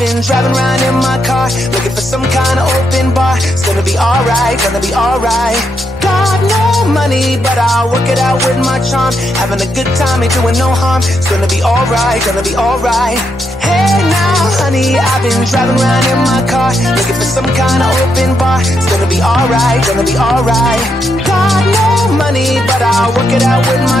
been driving around in my car, looking for some kind of open bar. It's gonna be alright, gonna be alright. Got no money, but I'll work it out with my charm. Having a good time, ain't doing no harm. It's gonna be alright, gonna be alright. Hey now, honey, I've been driving around in my car, looking for some kind of open bar. It's gonna be alright, gonna be alright. Got no money, but I'll work it out with my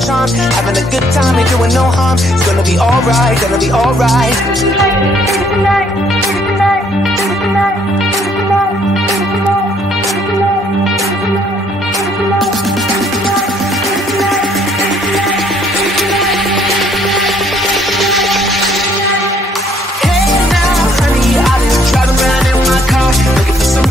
charm. Having a good time, ain't doing no harm. It's gonna be alright, gonna be alright.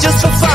just for fun.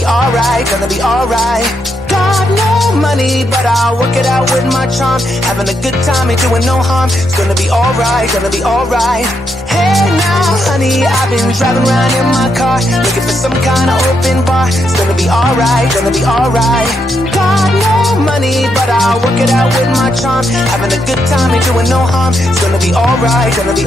Be alright, gonna be alright. Got no money, but I'll work it out with my charm. Having a good time, ain't doing no harm. It's gonna be alright, gonna be alright. Hey now, honey, I've been driving around in my car, looking for some kind of open bar. It's gonna be alright, gonna be alright. Got no money, but I'll work it out with my charm. Having a good time, ain't doing no harm. It's gonna be alright, gonna be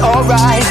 alright.